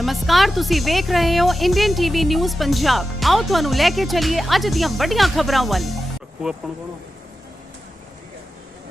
ਨਮਸਕਾਰ ਤੁਸੀਂ ਵੇਖ ਰਹੇ ਹੋ ਇੰਡੀਅਨ ਟੀਵੀ ਨਿਊਜ਼ ਪੰਜਾਬ ਆਓ ਤੁਹਾਨੂੰ ਲੈ ਕੇ ਚੱਲੀਏ ਅੱਜ ਦੀਆਂ ਵੱਡੀਆਂ ਖਬਰਾਂ ਵੱਲ। ਰੱਖੂ ਆਪਾਂ ਨੂੰ ਕੌਣ?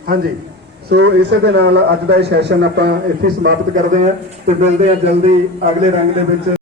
ਹਾਂਜੀ। ਸੋ ਇਸੇ ਦੇ ਨਾਲ ਅੱਜ ਦਾ ਇਹ ਸੈਸ਼ਨ ਆਪਾਂ ਇੱਥੇ ਸਮਾਪਤ ਕਰਦੇ ਹਾਂ ਤੇ ਮਿਲਦੇ ਹਾਂ ਜਲਦੀ ਅਗਲੇ ਰੰਗ ਦੇ ਵਿੱਚ।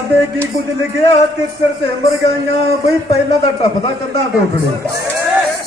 ਤੇਰੇ ਕੀ ਕੁਝ ਲਿਖਿਆ ਕਿੱਕਰ ਤੇ ਮਰਗਾਈਆਂ, ਬਈ ਪਹਿਲਾਂ ਤਾਂ ਟੱਪਦਾ ਕੰਧਾਂ ਕੋਠੜੇ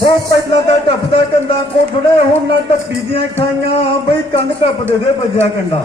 ਹੋ ਪਹਿਲਾਂ ਤਾਂ ਟੱਪਦਾ ਕੰਧਾਂ ਕੋਠੜੇ ਹੁਣ ਨਾ ਟੱਪੀ ਦੀਆਂ ਖਾਈਆਂ, ਬਈ ਕੰਧ ਟੱਪ ਦੇ ਦੇ ਵੱਜਿਆ ਕੰਡਾ।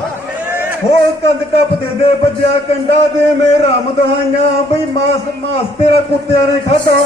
ਹੋ ਕੰਧ ਟੱਪ ਦੇ ਦੇ ਵੱਜਿਆ ਕੰਡਾ ਦੇ ਮੇ ਰਾਮ ਦਹਾਈਆਂ, ਬਈ ਮਾਸ ਮਾਸ ਤੇਰਾ ਕੁੱਤਿਆਂ ਨੇ ਖਾਧਾ।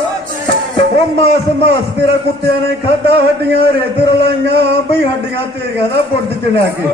ਉਹ ਮਾਸ ਮਾਸ ਤੇਰਾ ਕੁੱਤਿਆਂ ਨੇ ਖਾਧਾ, ਹੱਡੀਆਂ ਰੇਦਰ ਲਾਈਆਂ ਬਈ ਹੱਡੀਆਂ ਤੇਰੀਆਂ ਦਾ ਬੁਰਜ ਚ ਲੈ ਕੇ।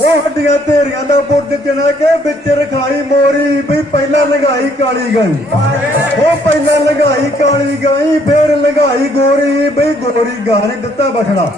ਉਹ ਹੱਡੀਆਂ ਤੇਰੀਆਂ ਦਾ ਪੁੱਟ ਚਣਾ ਕੇ ਵਿੱਚ ਰਖਾਈ ਮੋਰੀ ਬਈ ਪਹਿਲਾਂ ਲੰਘਾਈ ਕਾਲੀ ਗਾਈ। ਉਹ ਪਹਿਲਾਂ ਲੰਘਾਈ ਕਾਲੀ ਗਾਈ, ਫੇਰ ਲੰਘਾਈ ਗੋਰੀ ਬਈ ਗੋਰੀ ਗਾਣੇ ਦਿੱਤਾ ਬਠੜਾ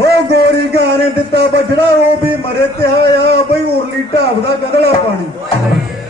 ਉਹ ਗੋਰੀ ਗਾਣੇ ਦਿੱਤਾ ਬਠੜਾ ਉਹ ਵੀ ਮਰੇ ਤੇ ਆਇਆ ਬਈ ਉਰਲੀ ਢਾਬ ਦਾ ਗੰਦਲਾ ਪਾਣੀ।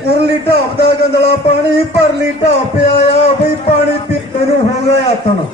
ਉਰਲੀ ਢਾਬ ਦਾ ਗੰਦਲਾ ਪਾਣੀ ਭਰਲੀ ਢਾਬ ਪਿਆਇਆ ਬਈ ਪਾਣੀ ਪੀਤੇ ਨੂੰ ਹੋ ਗਿਆ ਆਥਣ।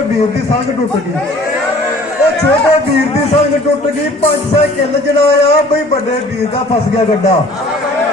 ਛੋਟੇ ਵੀਰ ਦੀ ਸੰਗ ਟੁੱਟ ਗਈ। ਉਹ ਛੋਟੇ ਵੀਰ ਦੀ ਸੰਗ ਟੁੱਟ ਗਈ। ਪੰਜ ਸੌ ਕਿੱਲ ਜੜਾਇਆ ਬਈ ਵੱਡੇ ਵੀਰ ਦਾ ਫਸ ਗਿਆ ਗੱਡਾ।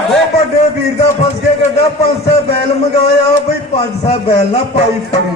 ਉਹ ਵੱਡੇ ਵੀਰ ਦਾ ਫਸ ਗਿਆ ਗੱਡਾ। ਪੰਜ ਬੈਲ ਮੰਗਾਇਆ, ਬਈ ਪੰਜ ਬੈਲ ਨਾ ਪਾਈ ਫੜੀ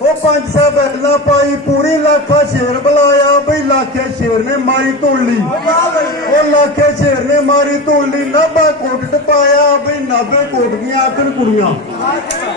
ਉਹ ਪੰਜ ਬੈਲ ਨਾ ਪਾਈ ਪੂਰੀ, ਲੱਖਾ ਸ਼ੇਰ ਬੁਲਾਇਆ, ਬਈ ਲੱਖੇ ਸ਼ੇਰ ਨੇ ਮਾਰੀ ਧੂਲੀ। ਉਹ ਲੱਖੇ ਸ਼ੇਰ ਨੇ ਮਾਰੀ ਧੂਲੀ, ਨਾਭਾ ਕੋਟ ਟਪਾਇਆ, ਬਈ ਨਾਭੇ ਕੋਟ ਦੀਆਂ ਆਖਣ ਕੁੜੀਆਂ।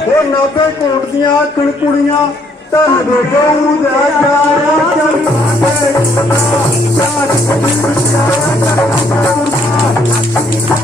ਉਹ ਨਾਭੇ ਕੋਟ ਦੀਆਂ ਆਖਣ ਕੁੜੀਆਂ ਧਨ ਦੇ ਗਊ ਦਾ ਚਾਰਿਆ ਚੱਲ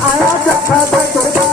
ਆਇਆ ਜੱਖਾ ਤੇ ਕੁੜਤਾ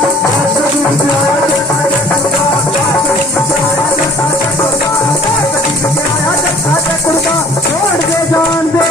ਛੋੜ ਕੇ ਜਾਣ ਦੇ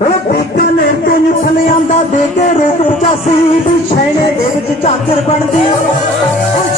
ਉਹ ਪੀਤੇ ਨੇ ਤਿੰਨ ਦਾ ਦੇ ਕੇ ਰੂਪ 85 ਵੀ ਛੈਣੇ ਦੇ ਵਿੱਚ ਝਾਂਜਰ ਬਣਦੀ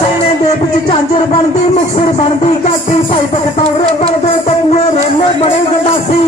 ਉਹ ਦੇ ਵਿੱਚ ਝਾਂਜਰ ਬਣਦੀ, ਮੁਕਸਰ ਬਣਦੀ ਕਾਕੀ ਭਾਈ ਬਖਤੌਰੇ ਬਣਦੇ ਤੂਏ ਰੇਲੇ ਬੜੇ ਗੰਡਾਸੀ।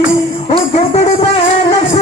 ਉਹ ਗਿਰਦੜ ਪੈ ਨਕਸ਼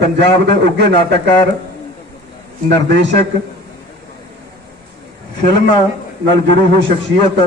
ਪੰਜਾਬ ਦੇ ਉੱਗੇ ਨਾਟਕਕਾਰ, ਨਿਰਦੇਸ਼ਕ, ਫਿਲਮਾਂ ਨਾਲ ਜੁੜੀ ਹੋਈ ਸ਼ਖਸੀਅਤ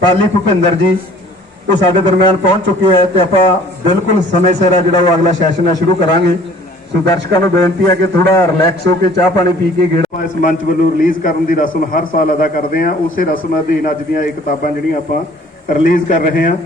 ਪਾਲੀ ਭੁਪਿੰਦਰ ਜੀ, ਉਹ ਸਾਡੇ ਦਰਮਿਆਨ ਪਹੁੰਚ ਚੁੱਕੇ ਹੈ ਤੇ ਆਪਾਂ ਬਿਲਕੁਲ ਸਮੇਂ ਸਿਰ ਜਿਹੜਾ ਉਹ ਅਗਲਾ ਸੈਸ਼ਨ ਹੈ ਸ਼ੁਰੂ ਕਰਾਂਗੇ। ਸੋ ਦਰਸ਼ਕਾਂ ਨੂੰ ਬੇਨਤੀ ਹੈ ਕਿ ਥੋੜਾ ਰਿਲੈਕਸ ਹੋ ਕੇ ਚਾਹ ਪਾਣੀ ਪੀ ਕੇ ਗੇੜਾ ਇਸ ਮੰਚ ਵੱਲੋਂ ਰਿਲੀਜ਼ ਕਰਨ ਦੀ ਰਸਮ ਹਰ ਸਾਲ ਅਦਾ ਕਰਦੇ ਹਾਂ। ਉਸੇ ਰਸਮ ਅਧੀਨ ਅੱਜ ਦੀਆਂ ਇਹ ਕਿਤਾਬਾਂ ਜਿਹੜੀਆਂ ਆਪਾਂ ਰਿਲੀਜ਼ ਕਰ ਰਹੇ ਹਾਂ।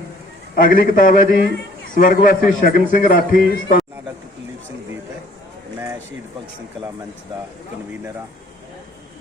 ਅਗਲੀ ਕਿਤਾਬ ਹੈ ਜੀ, ਸਵਰਗਵਾਸੀ ਸ਼ਗਨ ਸਿੰਘ ਰਾਠੀ ਸਤਾ- ਨਾਂ ਡਾਕਟਰ ਕੁਲਦੀਪ ਸਿੰਘ ਦੀਪ ਹੈ ਮੈਂ ਸ਼ਹੀਦ ਭਗਤ ਸਿੰਘ ਕਲਾ ਮੰਚ ਦਾ ਕਨਵੀਨਰ ਹਾਂ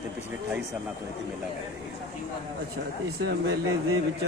ਤੇ ਪਿਛਲੇ 28 ਸਾਲਾਂ ਤੋਂ ਇੱਥੇ ਮੇਲਾ ਕਰ ਰਹੀ ਹਾਂ। ਅੱਛਾ ਇਸ ਮੇਲੇ ਦੇ ਵਿੱਚ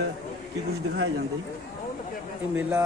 ਕੀ ਕੁਝ ਦਿਖਾਇਆ ਜਾਂਦਾ ਜੀ? ਇਹ ਮੇਲਾ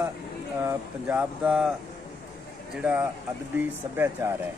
ਪੰਜਾਬ ਦਾ ਜਿਹੜਾ ਅਦਬੀ ਸੱਭਿਆਚਾਰ ਹੈ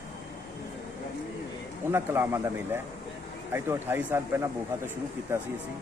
ਉਹਨਾਂ ਕਲਾਮਾਂ ਦਾ ਮੇਲਾ ਹੈ। ਅੱਜ ਤੋਂ 28 ਸਾਲ ਪਹਿਲਾਂ ਬੋਹਾ ਤੋਂ ਸ਼ੁਰੂ ਕੀਤਾ ਸੀ ਅਸੀਂ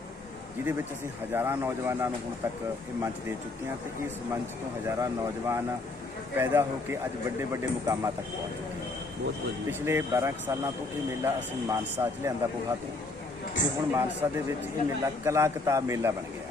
ਜਿਹਦੇ ਵਿੱਚ ਅਸੀਂ ਹਜ਼ਾਰਾਂ ਨੌਜਵਾਨਾਂ ਨੂੰ ਹੁਣ ਤੱਕ ਇਹ ਮੰਚ ਦੇ ਚੁੱਕੇ ਹਾਂ ਤੇ ਇਸ ਮੰਚ ਤੋਂ ਹਜ਼ਾਰਾਂ ਨੌਜਵਾਨ ਪੈਦਾ ਹੋ ਕੇ ਅੱਜ ਵੱਡੇ ਵੱਡੇ ਮੁਕਾਮਾਂ ਤੱਕ ਪਹੁੰਚ ਪਿਛਲੇ 12 ਕੁ ਸਾਲਾਂ ਤੋਂ ਇਹ ਮੇਲਾ ਅਸੀਂ ਮਾਨਸਾ 'ਚ ਲਿਆਂਦਾ ਪੋਹਾ 'ਤੇ ਤੇ ਹੁਣ ਮਾਨਸਾ ਦੇ ਵਿੱਚ ਇਹ ਮੇਲਾ ਕਲਾ ਕਿਤਾਬ ਮੇਲਾ ਬਣ ਗਿਆ।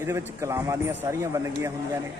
ਇਹਦੇ ਵਿੱਚ ਕਲਾਵਾਂ ਦੀਆਂ ਸਾਰੀਆਂ ਵੰਨਗੀਆਂ ਹੁੰਦੀਆਂ ਨੇ।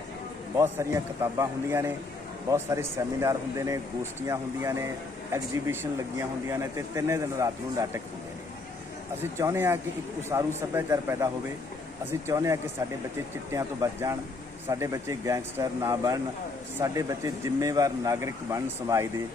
ਬਹੁਤ ਸਾਰੀਆਂ ਕਿਤਾਬਾਂ ਹੁੰਦੀਆਂ ਨੇ। ਬਹੁਤ ਸਾਰੇ ਸੈਮੀਨਾਰ ਹੁੰਦੇ ਨੇ, ਗੋਸ਼ਟੀਆਂ ਹੁੰਦੀਆਂ ਨੇ, ਐਗਜ਼ੀਬਿਸ਼ਨ ਲੱਗੀਆਂ ਹੁੰਦੀਆਂ ਨੇ ਤੇ ਤਿੰਨੇ ਦਿਨ ਰਾਤ ਨੂੰ ਨਾਟਕ ਹੁੰਦੇ ਨੇ। ਅਸੀਂ ਚਾਹੁੰਦੇ ਹਾਂ ਕਿ ਇੱਕ ਉਸਾਰੂ ਸੱਭਿਆਚਾਰ ਪੈਦਾ ਹੋਵੇ। ਅਸੀਂ ਚਾਹੁੰਦੇ ਹਾਂ ਕਿ ਸਾਡੇ ਬੱਚੇ ਚਿੱਟਿਆਂ ਤੋਂ ਬਚ ਜਾਣ, ਸਾਡੇ ਬੱਚੇ ਗੈਂਗਸਟਰ ਨਾ ਬਣਨ, ਸਾਡੇ ਬੱਚੇ ਜ਼ਿੰਮੇਵਾਰ ਨਾਗਰਿਕ ਬਣਨ ਸਮਾਜ ਦੇ।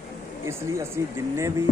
ਇਸ ਲਈ ਅਸੀਂ ਜਿੰਨੇ ਵੀ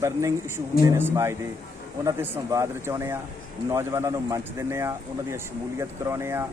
ਬਰਨਿੰਗ ਇਸ਼ੂ ਹੁੰਦੇ ਨੇ ਸਮਾਜ ਦੇ ਉਹਨਾਂ ਤੇ ਸੰਵਾਦ ਰਚਾਉਂਦੇ ਆ ਨੌਜਵਾਨਾਂ ਨੂੰ ਮੰਚ ਦਿੰਦੇ ਆ ਉਹਨਾਂ ਦੀ ਸ਼ਮੂਲੀਅਤ ਕਰਾਉਂਦੇ ਆ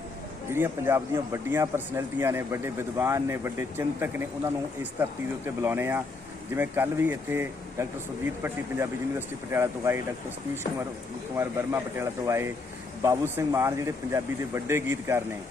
ਜਿਹੜੀਆਂ ਪੰਜਾਬ ਦੀਆਂ ਵੱਡੀਆਂ ਪਰਸਨੈਲਿਟੀਆਂ ਨੇ ਵੱਡੇ ਵਿਦਵਾਨ ਨੇ ਵੱਡੇ ਚਿੰਤਕ ਨੇ ਉਹਨਾਂ ਨੂੰ ਇਸ ਧਰਤੀ ਦੇ ਉੱਤੇ ਬੁਲਾਉਂਦੇ ਆ ਜਿਵੇਂ ਕੱਲ ਵੀ ਇੱਥੇ ਡਾਕਟਰ ਸੁਰਜੀਤ ਭੱਟੀ ਪੰਜਾਬੀ ਯੂਨੀਵਰਸਿਟੀ ਪਟਿਆਲਾ ਤੋਂ ਆਏ ਡਾਕਟਰ ਸਤੀਸ਼ ਕੁਮਾਰ ਕੁਮਾਰ ਵਰਮਾ ਪਟਿਆਲਾ ਤੋਂ ਆਏ ਬਾਬੂ ਸਿੰਘ ਮਾਨ ਜਿਹੜੇ ਪੰਜਾਬੀ ਦੇ ਵੱਡੇ ਗੀਤਕਾਰ ਨੇ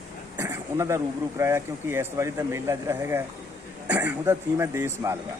ਉਹਨਾਂ ਦਾ ਰੂਬਰੂ ਕਰਾਇਆ ਕਿਉਂਕਿ ਇਸ ਵਾਰੀ ਦਾ ਮੇਲਾ ਜਿਹੜਾ ਹੈਗਾ ਉਹਦਾ ਥੀਮ ਹੈ ਦੇਸ ਮਾਲਵਾ।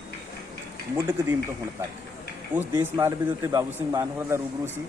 ਮੁੱਢ ਕਦੀਮ ਤੋਂ ਹੁਣ ਤੱਕ। ਉਸ ਦੇਸ਼ ਮਾਲਵੇ ਦੇ ਉੱਤੇ ਬਾਬੂ ਸਿੰਘ ਮਾਨ ਹੋਰਾਂ ਦਾ ਰੂਬਰੂ ਸੀ।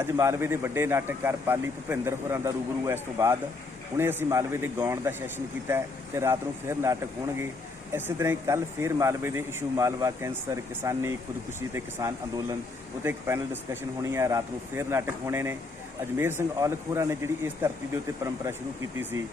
ਅੱਜ ਮਾਲਵੇ ਦੇ ਵੱਡੇ ਨਾਟਕਕਾਰ ਪਾਲੀ ਭੁਪਿੰਦਰ ਹੋਰਾਂ ਦਾ ਰੂਬਰੂ ਹੈ। ਇਸ ਤੋਂ ਬਾਅਦ ਹੁਣੇ ਅਸੀਂ ਮਾਲਵੇ ਦੇ ਗਾਉਣ ਦਾ ਸੈਸ਼ਨ ਕੀਤਾ ਹੈ ਤੇ ਰਾਤ ਨੂੰ ਫਿਰ ਨਾਟਕ ਹੋਣਗੇ। ਇਸੇ ਤਰ੍ਹਾਂ ਹੀ ਕੱਲ ਫਿਰ ਮਾਲਵੇ ਦੇ ਇਸ਼ੂ ਮਾਲਵਾ, ਕੈਂਸਰ, ਕਿਸਾਨੀ, ਖੁਦਕੁਸ਼ੀ ਤੇ ਕਿਸਾਨ ਅੰਦੋਲਨ ਉਤੇ ਇੱਕ ਪੈਨਲ ਡਿਸਕਸ਼ਨ ਹੋਣੀ ਹੈ। ਰਾਤ ਨੂੰ ਫਿਰ ਨਾਟਕ ਹੋਣੇ ਨੇ। ਅਜਮੇਰ ਸਿੰਘ ਔਲਖ ਹੋਰਾਂ ਨੇ ਜਿਹੜੀ ਇਸ ਧਰਤੀ ਦੇ ਉੱਤੇ ਪਰੰਪਰਾ ਸ਼ੁਰੂ ਕੀਤੀ ਸੀ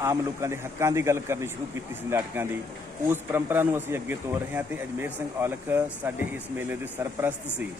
ਆਮ ਲੋਕਾਂ ਦੇ ਹੱਕਾਂ ਦੀ ਗੱਲ ਕਰਨੀ ਸ਼ੁਰੂ ਕੀਤੀ ਸੀ ਨਾਟਕਾਂ ਦੀ, ਉਸ ਪਰੰਪਰਾ ਨੂੰ ਅਸੀਂ ਅੱਗੇ ਤੋਰ ਰਹੇ ਹਾਂ ਤੇ ਅਜਮੇਰ ਸਿੰਘ ਔਲਖ ਸਾਡੇ ਇਸ ਮੇਲੇ ਦੇ ਸਰਪ੍ਰਸਤ ਸੀ।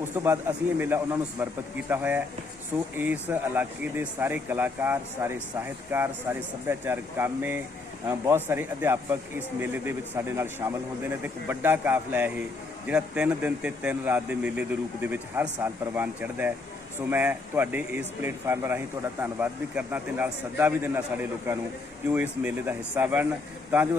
ਉਸ ਤੋਂ ਬਾਅਦ ਅਸੀਂ ਇਹ ਮੇਲਾ ਉਹਨਾਂ ਨੂੰ ਸਮਰਪਿਤ ਕੀਤਾ ਹੋਇਆ ਹੈ। ਸੋ ਇਸ ਇਲਾਕੇ ਦੇ ਸਾਰੇ ਕਲਾਕਾਰ, ਸਾਰੇ ਸਾਹਿਤਕਾਰ, ਸਾਰੇ ਸੱਭਿਆਚਾਰਕ ਕਾਮੇ ਬਹੁਤ ਸਾਰੇ ਅਧਿਆਪਕ ਇਸ ਮੇਲੇ ਦੇ ਵਿੱਚ ਸਾਡੇ ਨਾਲ ਸ਼ਾਮਲ ਹੁੰਦੇ ਨੇ ਤੇ ਇੱਕ ਵੱਡਾ ਕਾਫਲਾ ਇਹ, ਜਿਹੜਾ 3 ਦਿਨ ਤੇ 3 ਰਾਤ ਦੇ ਮੇਲੇ ਦੇ ਰੂਪ ਦੇ ਵਿੱਚ ਹਰ ਸਾਲ ਪ੍ਰਵਾਨ ਚੜ੍ਹਦਾ ਹੈ। ਸੋ ਮੈਂ ਤੁਹਾਡੇ ਇਸ ਪਲੇਟਫਾਰਮ ਰਾਹੀਂ ਤੁਹਾਡਾ ਧੰਨਵਾਦ ਵੀ ਕਰਦਾ ਤੇ ਨਾਲ ਸੱਦਾ ਵੀ ਦਿੰਦਾ ਸਾਡੇ ਲੋਕਾਂ ਨੂੰ ਕਿ ਉਹ ਇਸ ਮੇਲੇ ਦਾ ਹਿੱਸਾ ਬਣਨ ਤਾਂ ਜੋ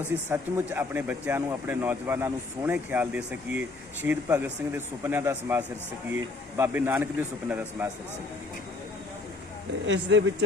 ਅਸੀਂ ਸੱਚਮੁੱਚ ਆਪਣੇ ਬੱਚਿਆਂ ਨੂੰ ਆਪਣੇ ਨੌਜਵਾਨਾਂ ਨੂੰ ਸੋਹਣੇ ਖਿਆਲ ਦੇ ਸਕੀਏ ਸ਼ਹੀਦ ਭਗਤ ਸਿੰਘ ਦੇ ਸੁਪਨਿਆਂ ਦਾ ਸਮਾਜ ਸਿਰ ਸਕੀਏ ਬਾਬੇ ਨਾਨਕ ਦੇ ਸੁਪਨਿਆਂ ਦਾ ਸਮਾਜ ਸਿਰ ਸਕੀਏ ਇਸ ਦੇ ਵਿੱਚ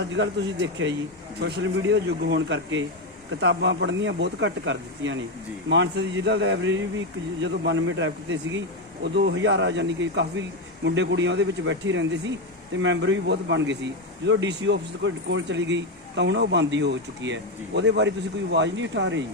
ਅੱਜ ਕੱਲ ਤੁਸੀਂ ਦੇਖਿਆ ਜੀ ਸੋਸ਼ਲ ਮੀਡੀਆ ਯੁੱਗ ਹੋਣ ਕਰਕੇ ਕਿਤਾਬਾਂ ਪੜ੍ਹਨੀਆਂ ਬਹੁਤ ਘੱਟ ਕਰ ਦਿੱਤੀਆਂ ਨੇ ਜੀ। ਮਾਨਸਾ ਦੀ ਜ਼ਿਲ੍ਹਾ ਲਾਇਬ੍ਰੇਰੀ ਵੀ ਜਦੋਂ 92 ਟਰੈਕਟ ਤੇ ਸੀਗੀ ਉਦੋਂ ਹਜ਼ਾਰਾਂ ਯਾਨੀ ਕਿ ਕਾਫੀ ਮੁੰਡੇ ਕੁੜੀਆਂ ਉਹਦੇ ਵਿੱਚ ਬੈਠੀ ਰਹਿੰਦੇ ਸੀ ਤੇ ਮੈਂਬਰ ਵੀ ਬਹੁਤ ਬਣ ਗਏ ਸੀ। ਜਦੋਂ ਡੀਸੀ ਆਫਿਸ ਕੋਲ ਚਲੀ ਗਈ ਤਾਂ ਹੁਣ ਉਹ ਬੰਦ ਹੀ ਹੋ ਚੁੱਕੀ ਹੈ। ਉਹਦੇ ਬਾਰੇ ਤੁਸੀਂ ਕੋਈ ਆਵਾਜ਼ ਨਹੀਂ ਉਠਾ ਰਹੇ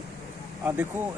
ਆ ਦੇਖੋ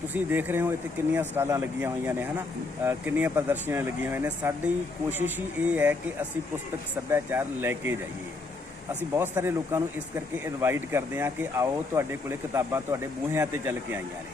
ਤੁਸੀਂ ਦੇਖ ਰਹੇ ਹੋ ਇੱਥੇ ਕਿੰਨੀਆਂ ਸਟਾਲਾਂ ਲੱਗੀਆਂ ਹੋਈਆਂ ਨੇ ਹਨਾ? ਕਿੰਨੀਆਂ ਪ੍ਰਦਰਸ਼ਨੀਆਂ ਲੱਗੀਆਂ ਹੋਈਆਂ ਨੇ। ਸਾਡੀ ਕੋਸ਼ਿਸ਼ ਹੀ ਇਹ ਹੈ ਕਿ ਅਸੀਂ ਪੁਸਤਕ ਸੱਭਿਆਚਾਰ ਲੈ ਕੇ ਜਾਈਏ। ਅਸੀਂ ਬਹੁਤ ਸਾਰੇ ਲੋਕਾਂ ਨੂੰ ਇਸ ਕਰਕੇ ਇਨਵਾਈਟ ਕਰਦੇ ਹਾਂ ਕਿ ਆਓ ਤੁਹਾਡੇ ਕੋਲੇ ਕਿਤਾਬਾਂ ਤੁਹਾਡੇ ਬੂਹਿਆਂ ਤੇ ਚੱਲ ਕੇ ਆਈਆਂ ਨੇ।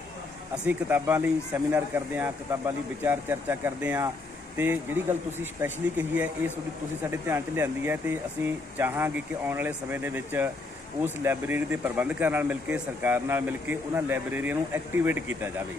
ਅਸੀਂ ਕਿਤਾਬਾਂ ਲਈ ਸੈਮੀਨਾਰ ਕਰਦੇ ਹਾਂ ਕਿਤਾਬਾਂ ਲਈ ਵਿਚਾਰ ਚਰਚਾ ਕਰਦੇ ਹਾਂ ਤੇ ਜਿਹੜੀ ਗੱਲ ਤੁਸੀਂ ਸਪੈਸ਼ਲੀ ਕਹੀ ਹੈ ਇਹ ਤੁਸੀਂ ਸਾਡੇ ਧਿਆਨ 'ਚ ਲਿਆਂਦੀ ਹੈ ਤੇ ਅਸੀਂ ਚਾਹਾਂਗੇ ਕਿ ਆਉਣ ਵਾਲੇ ਸਮੇਂ ਦੇ ਵਿੱਚ ਉਸ ਲਾਇਬ੍ਰੇਰੀ ਦੇ ਪ੍ਰਬੰਧਕਾਂ ਨਾਲ ਮਿਲ ਕੇ ਸਰਕਾਰ ਨਾਲ ਮਿਲ ਕੇ ਉਹਨਾਂ ਲਾਇਬ੍ਰੇਰੀਆਂ ਨੂੰ ਐਕਟੀਵੇਟ ਕੀਤਾ ਜਾਵੇ।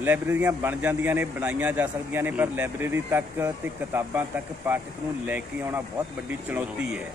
ਲਾਇਬ੍ਰੇਰੀਆਂ ਬਣ ਜਾਂਦੀਆਂ ਨੇ ਬਣਾਈਆਂ ਜਾ ਸਕਦੀਆਂ ਨੇ ਪਰ ਲਾਇਬ੍ਰੇਰੀ ਤੱਕ ਤੇ ਕਿਤਾਬਾਂ ਤੱਕ ਪਾਠਕ ਨੂੰ ਲੈ ਕੇ ਆਉਣਾ ਬਹੁਤ ਵੱਡੀ ਚੁਣੌਤੀ ਹੈ।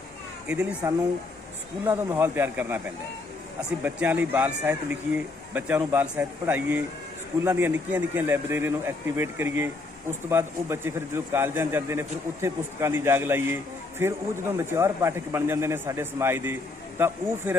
ਇਹਦੇ ਲਈ ਸਾਨੂੰ ਸਕੂਲਾਂ ਤੋਂ ਮਾਹੌਲ ਤਿਆਰ ਕਰਨਾ ਪੈਂਦਾ ਹੈ। ਅਸੀਂ ਬੱਚਿਆਂ ਲਈ ਬਾਲ ਸਾਹਿਤ ਲਿਖੀਏ, ਬੱਚਿਆਂ ਨੂੰ ਬਾਲ ਸਾਹਿਤ ਪੜ੍ਹਾਈਏ, ਸਕੂਲਾਂ ਦੀਆਂ ਨਿੱਕੀਆਂ ਨਿੱਕੀਆਂ ਲਾਇਬ੍ਰੇਰੀਆਂ ਨੂੰ ਐਕਟੀਵੇਟ ਕਰੀਏ, ਉਸ ਤੋਂ ਬਾਅਦ ਉਹ ਬੱਚੇ ਫਿਰ ਜਦੋਂ ਕਾਲਜਾਂ ਜਾਂਦੇ ਨੇ, ਫਿਰ ਉੱਥੇ ਪੁਸਤਕਾਂ ਦੀ ਜਾਗ ਲਾਈਏ, ਫਿਰ ਉਹ ਜਦੋਂ ਮੈਚੁਰ ਪਾਠਕ ਬਣ ਜਾਂਦੇ ਨੇ ਸਾਡੇ ਸਮਾਜ ਦੇ, ਤਾਂ ਉਹ ਫਿਰ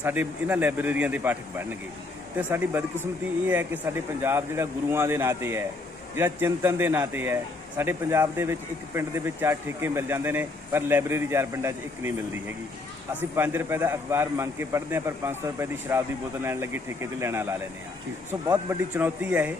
ਸਾਡੇ ਇਹਨਾਂ ਲਾਇਬ੍ਰੇਰੀਆਂ ਦੇ ਪਾਠਕ ਬਣਨਗੇ। ਤੇ ਸਾਡੀ ਬਦਕਿਸਮਤੀ ਇਹ ਹੈ ਕਿ ਸਾਡੇ ਪੰਜਾਬ ਜਿਹੜਾ ਗੁਰੂਆਂ ਦੇ ਨਾਂ ਤੇ ਹੈ, ਜਿਹੜਾ ਚਿੰਤਨ ਦੇ ਨਾਂ ਤੇ ਹੈ ਸਾਡੇ ਪੰਜਾਬ ਦੇ ਵਿੱਚ ਇੱਕ ਪਿੰਡ ਦੇ ਵਿੱਚ ਚਾਰ ਠੇਕੇ ਮਿਲ ਜਾਂਦੇ ਨੇ ਪਰ ਲਾਇਬ੍ਰੇਰੀ ਚਾਰ ਪਿੰਡਾਂ 'ਚ ਇੱਕ ਨਹੀਂ ਮਿਲਦੀ ਹੈਗੀ। ਅਸੀਂ 5 ਰੁਪਏ ਦਾ ਅਖਬਾਰ ਮੰਗ ਕੇ ਪੜ੍ਹਦੇ ਹਾਂ ਪਰ 500 ਰੁਪਏ ਦੀ ਸ਼ਰਾਬ ਦੀ ਬੋਤਲ ਲੈਣ ਲੱਗੇ ਠੇਕੇ ਤੇ ਲੈਣਾ ਲਾ ਲੈਂਦੇ ਹਾਂ। ਸੋ ਬਹੁਤ ਵੱਡੀ ਚੁਣੌਤੀ ਹੈ ਇਹ।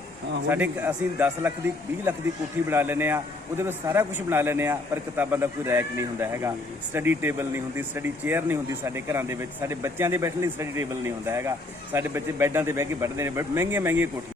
ਸਾਡੇ ਅਸੀਂ 10 ਲੱਖ ਦੀ 20 ਲੱਖ ਦੀ ਕੋਠੀ ਬਣਾ ਲੈਂਦੇ ਆ ਉਹਦੇ ਵਿੱਚ ਸਾਰਾ ਕੁਝ ਬਣਾ ਲੈਂਦੇ ਆ ਪਰ ਕਿਤਾਬਾਂ ਦਾ ਕੋਈ ਰੈਕ ਨਹੀਂ ਹੁੰਦਾ ਹੈਗਾ। ਸਟੱਡੀ ਟੇਬਲ ਨਹੀਂ ਹੁੰਦੀ ਸਟੱਡੀ ਚੇਅਰ ਨਹੀਂ ਹੁੰਦੀ ਸਾਡੇ ਘਰਾਂ ਦੇ ਵਿੱਚ। ਸਾਡੇ ਬੱਚਿਆਂ ਦੇ ਬੈਠਣ ਲਈ ਸਟੱਡੀ ਟੇਬਲ ਨਹੀਂ ਹੁੰਦਾ ਹੈਗਾ। ਸਾਡੇ ਬੱਚੇ ਬੈੱਡਾਂ ਤੇ ਬਹਿ ਕੇ ਪੜ੍ਹਦੇ ਨੇ ਬਟ ਮਹਿੰਗੀਆਂ ਮਹਿੰਗੀਆਂ ਕੋਠੀਆਂ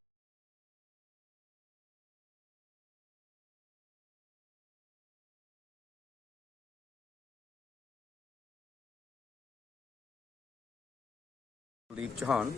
ਕੁਲਦੀਪ ਚੌਹਾਨ।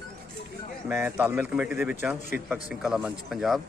ਮੈਂ ਤਾਲਮੇਲ ਕਮੇਟੀ ਦੇ ਵਿੱਚ ਹਾਂ ਸ਼ਹੀਦ ਭਗਤ ਸਿੰਘ ਕਲਾ ਮੰਚ ਪੰਜਾਬ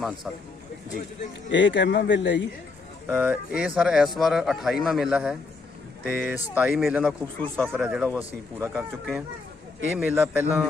ਮਾਨਸਾ ਜੀ। ਇਹ ਕਹਿਮਾ ਬਿੱਲ ਹੈ ਜੀ? ਅ, ਇਹ ਸਰ ਇਸ ਵਾਰ 28ਵਾਂ ਮੇਲਾ ਹੈ ਤੇ 27 ਮੇਲਿਆਂ ਦਾ ਖੂਬਸੂਰਤ ਸਫ਼ਰ ਹੈ ਜਿਹੜਾ ਉਹ ਅਸੀਂ ਪੂਰਾ ਕਰ ਚੁੱਕੇ ਹਾਂ। ਇਹ ਮੇਲਾ ਪਹਿਲਾਂ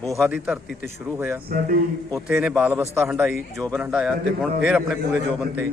ਬੋਹਾ ਦੀ ਧਰਤੀ ਤੇ ਸ਼ੁਰੂ ਹੋਇਆ। ਸਾਡੀ ਉੱਥੇ ਇਹਨੇ ਬਾਲ ਅਵਸਥਾ ਹੰਡਾਈ ਜੋਬਨ ਹੰਡਾਇਆ ਤੇ ਹੁਣ ਫੇਰ ਆਪਣੇ ਪੂਰੇ ਜੋਬਨ ਤੇ।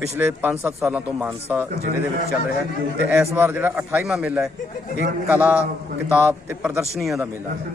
ਪਿਛਲੇ 5-7 ਸਾਲਾਂ ਤੋਂ ਮਾਨਸਾ ਜ਼ਿਲ੍ਹੇ ਦੇ ਵਿੱਚ ਚੱਲ ਰਿਹਾ ਹੈ ਤੇ ਇਸ ਵਾਰ ਜਿਹੜਾ 28ਵਾਂ ਮੇਲਾ ਹੈ ਇਹ ਕਲਾ ਕਿਤਾਬ ਤੇ ਪ੍ਰਦਰਸ਼ਨੀਆਂ ਦਾ ਮੇਲਾ ਹੈ।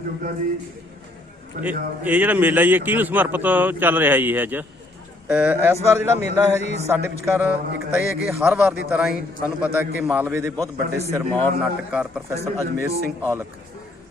ਇਹ ਇਹ ਜਿਹੜਾ ਮੇਲਾ ਜੀ ਇਹ ਕਿਹਨੂੰ ਸਮਰਪਿਤ ਚੱਲ ਰਿਹਾ ਜੀ ਇਹ ਅੱਜ? ਅ, ਇਸ ਵਾਰ ਜਿਹੜਾ ਮੇਲਾ ਹੈ ਜੀ ਸਾਡੇ ਵਿਚਕਾਰ ਇੱਕ ਤਾਂ ਇਹ ਹੈ ਕਿ ਹਰ ਵਾਰ ਦੀ ਤਰ੍ਹਾਂ ਹੀ ਸਾਨੂੰ ਪਤਾ ਹੈ ਕਿ ਮਾਲਵੇ ਦੇ ਬਹੁਤ ਵੱਡੇ ਸਿਰਮੌਰ ਨਾਟਕਕਾਰ ਪ੍ਰੋਫੈਸਰ ਅਜਮੇਰ ਸਿੰਘ ਔਲਖ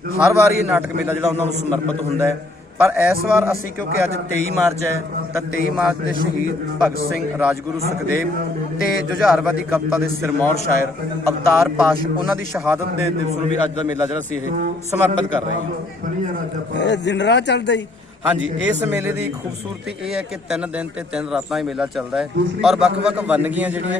ਹਰ ਵਾਰ ਇਹ ਨਾਟਕ ਮੇਲਾ ਜਿਹੜਾ ਉਹਨਾਂ ਨੂੰ ਸਮਰਪਿਤ ਹੁੰਦਾ ਹੈ। ਪਰ ਇਸ ਵਾਰ ਅਸੀਂ ਕਿਉਂਕਿ ਅੱਜ 23 ਮਾਰਚ ਹੈ ਤਾਂ 23 ਮਾਰਚ ਦੇ ਸ਼ਹੀਦ ਭਗਤ ਸਿੰਘ ਰਾਜਗੁਰੂ ਸੁਖਦੇਵ ਤੇ ਜੁਝਾਰਵਾਦੀ ਕਵਿਤਾ ਦੇ ਸਿਰਮੌਰ ਸ਼ਾਇਰ ਅਵਤਾਰ ਪਾਸ਼ ਉਹਨਾਂ ਦੀ ਸ਼ਹਾਦਤ ਦੇ ਦਿਵਸ ਨੂੰ ਵੀ ਅੱਜ ਦਾ ਮੇਲਾ ਜਿਹੜਾ ਸੀ ਇਹ ਸਮਰਪਿਤ ਕਰ ਰਹੇ ਹਾਂ। ਇਹ ਦਿਨ ਰਾਤ ਚੱਲਦਾ ਜੀ। ਹਾਂਜੀ ਇਸ ਮੇਲੇ ਦੀ ਖੂਬਸੂਰਤੀ ਇਹ ਹੈ ਕਿ ਤਿੰਨ ਦਿਨ ਤੇ ਤਿੰਨ ਰਾਤਾਂ ਇਹ ਮੇਲਾ ਚੱਲਦਾ ਹੈ ਔਰ ਵੱਖ-ਵੱਖ ਵੰਨਗੀਆਂ ਜਿਹੜੀਆਂ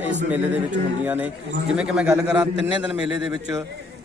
ਇਸ ਮੇਲੇ ਦੇ ਵਿੱਚ ਹੁੰਦੀਆਂ ਨੇ। ਜਿਵੇਂ ਕਿ ਮੈਂ ਗੱਲ ਕਰਾਂ ਤਿੰਨੇ ਦਿਨ ਮੇਲੇ ਦੇ ਵਿੱਚ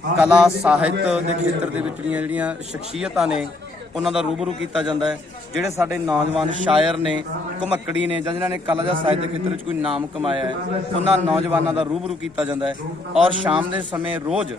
ਕਲਾ ਸਾਹਿਤ ਦੇ ਖੇਤਰ ਦੇ ਵਿੱਚ ਜਿਹੜੀਆਂ ਜਿਹੜੀਆਂ ਸ਼ਖਸੀਅਤਾਂ ਨੇ ਉਹਨਾਂ ਦਾ ਰੂਬਰੂ ਕੀਤਾ ਜਾਂਦਾ ਹੈ। ਜਿਹੜੇ ਸਾਡੇ ਨੌਜਵਾਨ ਸ਼ਾਇਰ ਨੇ ਘੁਮੱਕੜੀ ਨੇ ਜਾਂ ਜਿਨ੍ਹਾਂ ਨੇ ਕਲਾ ਜਾਂ ਸਾਹਿਤ ਦੇ ਖੇਤਰ ਵਿੱਚ ਕੋਈ ਨਾਮ ਕਮਾਇਆ ਹੈ ਉਹਨਾਂ ਨੌਜਵਾਨਾਂ ਦਾ ਰੂਬਰੂ ਕੀਤਾ ਜਾਂਦਾ ਹੈ। ਔਰ ਸ਼ਾਮ ਦੇ ਸਮੇਂ ਰੋਜ਼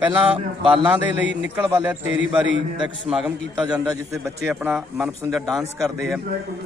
ਪਹਿਲਾਂ ਬਾਲਾਂ ਦੇ ਲਈ ਨਿਕਲ ਵਾਲਿਆ ਤੇਰੀ ਬਾਰੀ ਦਾ ਇੱਕ ਸਮਾਗਮ ਕੀਤਾ ਜਾਂਦਾ ਹੈ, ਜਿਸ ਦੇ ਬੱਚੇ ਆਪਣਾ ਮਨਪਸੰਦ ਦਾ ਡਾਂਸ ਕਰਦੇ ਆ।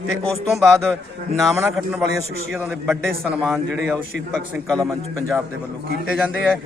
ਤੇ ਉਸ ਤੋਂ ਬਾਅਦ ਨਾਮਣਾ ਖੱਟਣ ਵਾਲੀਆਂ ਸ਼ਖਸੀਅਤਾਂ ਦੇ ਵੱਡੇ ਸਨਮਾਨ ਜਿਹੜੇ ਆ ਉਹ ਸ਼ਹੀਦ ਭਗਤ ਸਿੰਘ ਕਲਾ ਮੰਚ ਪੰਜਾਬ ਦੇ ਵੱਲੋਂ ਕੀਤੇ ਜਾਂਦੇ ਆ।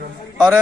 ਔਰ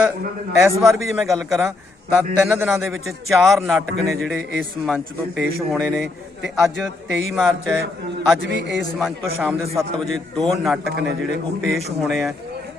ਇਸ ਵਾਰ ਵੀ ਜੇ ਮੈਂ ਗੱਲ ਕਰਾਂ ਤਾਂ ਤਿੰਨ ਦਿਨਾਂ ਦੇ ਵਿੱਚ ਚਾਰ ਨਾਟਕ ਨੇ ਜਿਹੜੇ ਇਸ ਮੰਚ ਤੋਂ ਪੇਸ਼ ਹੋਣੇ ਨੇ ਤੇ ਅੱਜ 23 ਮਾਰਚ ਹੈ। ਅੱਜ ਵੀ ਇਸ ਮੰਚ ਤੋਂ ਸ਼ਾਮ ਦੇ 7 ਵਜੇ ਦੋ ਨਾਟਕ ਨੇ ਜਿਹੜੇ ਉਹ ਪੇਸ਼ ਹੋਣੇ ਆ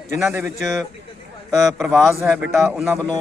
ਜਿਨ੍ਹਾਂ ਦੇ ਵਿੱਚ ਅ, ਪ੍ਰਵਾਜ਼ ਹੈ ਬੇਟਾ। ਉਹਨਾਂ ਵੱਲੋਂ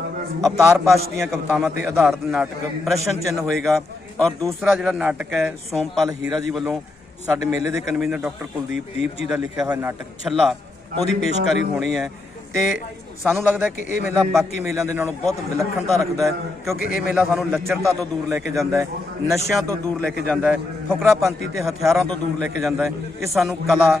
ਅਵਤਾਰ ਪਾਸ਼ ਦੀਆਂ ਕਵਿਤਾਵਾਂ ਤੇ ਆਧਾਰਿਤ ਨਾਟਕ ਪ੍ਰਸ਼ਨ ਚਿੰਨ ਹੋਏਗਾ। ਔਰ ਦੂਸਰਾ ਜਿਹੜਾ ਨਾਟਕ ਹੈ ਸੋਮਪਾਲ ਹੀਰਾ ਜੀ ਵੱਲੋਂ ਸਾਡੇ ਮੇਲੇ ਦੇ ਕਨਵੀਨਰ ਡਾਕਟਰ ਕੁਲਦੀਪ ਦੀਪ ਜੀ ਦਾ ਲਿਖਿਆ ਹੋਇਆ ਨਾਟਕ ਛੱਲਾ ਉਹਦੀ ਪੇਸ਼ਕਾਰੀ ਹੋਣੀ ਹੈ। ਤੇ ਸਾਨੂੰ ਲੱਗਦਾ ਕਿ ਇਹ ਮੇਲਾ ਬਾਕੀ ਮੇਲਿਆਂ ਦੇ ਨਾਲੋਂ ਬਹੁਤ ਵਿਲੱਖਣਤਾ ਰੱਖਦਾ ਹੈ, ਕਿਉਂਕਿ ਇਹ ਮੇਲਾ ਸਾਨੂੰ ਲੱਚਰਤਾ ਤੋਂ ਦੂਰ ਲੈ ਕੇ ਜਾਂਦਾ ਹੈ, ਨਸ਼ਿਆਂ ਤੋਂ ਦੂਰ ਲੈ ਕੇ ਜਾਂਦਾ ਹੈ ਫੁਕਰਾਪੰਤੀ ਤੇ ਹਥਿਆਰਾਂ ਤੋਂ ਦੂਰ ਲੈ ਕੇ ਜਾਂਦਾ ਹੈ, ਇਹ ਸਾਨੂੰ ਕਲਾ,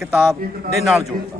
ਕਿਤਾਬ ਦੇ ਨਾਲ ਜੋੜਦਾ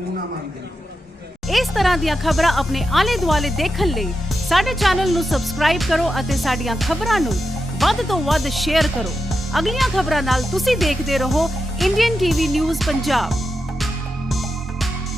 ਇਸ ਤਰ੍ਹਾਂ ਦੀਆਂ ਖਬਰਾਂ ਆਪਣੇ ਆਲੇ ਦੁਆਲੇ ਦੇਖਣ ਲਈ ਸਾਡੇ ਚੈਨਲ ਨੂੰ ਸਬਸਕ੍ਰਾਈਬ ਕਰੋ ਅਤੇ ਸਾਡੀਆਂ ਖਬਰਾਂ ਨੂੰ ਵੱਧ ਤੋਂ ਵੱਧ ਸ਼ੇਅਰ ਕਰੋ। ਅਗਲੀਆਂ ਖਬਰਾਂ ਨਾਲ ਤੁਸੀਂ ਦੇਖਦੇ ਰਹੋ ਇੰਡੀਅਨ ਟੀਵੀ ਨਿਊਜ਼ ਪੰਜਾਬ।